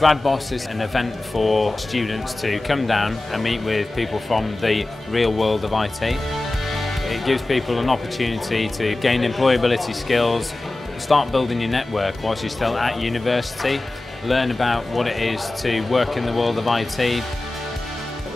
GradBoss is an event for students to come down and meet with people from the real world of IT. It gives people an opportunity to gain employability skills, start building your network whilst you're still at university, learn about what it is to work in the world of IT.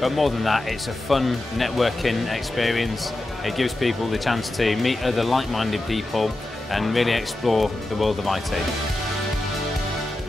But more than that, it's a fun networking experience. It gives people the chance to meet other like-minded people and really explore the world of IT.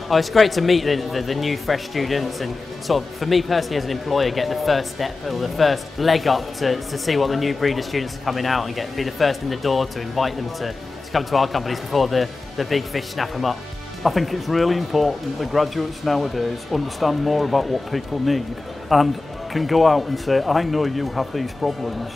Oh, it's great to meet the, the, the, new fresh students and sort of, for me personally as an employer, get the first step or the first leg up to, to see what the new breed of students are coming out and get be the first in the door to invite them to, to come to our companies before the, the big fish snap them up. I think it's really important that graduates nowadays understand more about what people need and can go out and say, I know you have these problems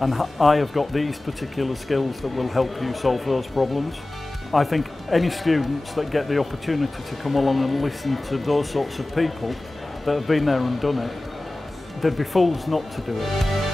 and I have got these particular skills that will help you solve those problems. I think any students that get the opportunity to come along and listen to those sorts of people that have been there and done it, they'd be fools not to do it.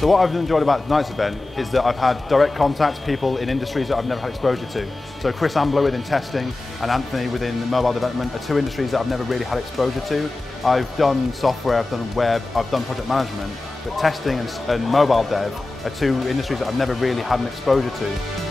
So what I've enjoyed about tonight's event is that I've had direct contact people in industries that I've never had exposure to. So Chris Ambler within testing and Anthony within mobile development are two industries that I've never really had exposure to. I've done software, I've done web, I've done project management, but testing and, and mobile dev are two industries that I've never really had an exposure to.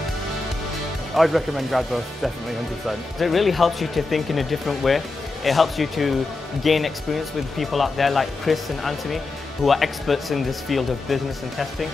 I'd recommend GradBoss, definitely 100%. It really helps you to think in a different way. It helps you to gain experience with people out there like Chris and Anthony, who are experts in this field of business and testing.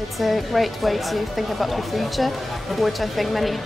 It's a great way to think about the future, which I think many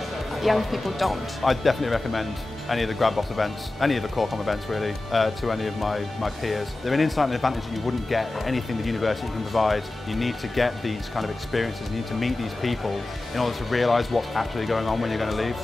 young people don't. I'd definitely recommend any of the GradBoss events, any of the Corecom events really, uh, to any of my, my peers. They're an insight and advantage that you wouldn't get anything the university can provide. You need to get these kind of experiences, you need to meet these people in order to realise what's actually going on when you're going to leave.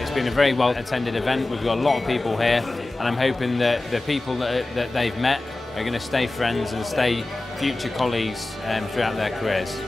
It's been a very well attended event, we've got a lot of people here and I'm hoping that the people that, that they've met are going to stay friends and stay future colleagues um, throughout their careers.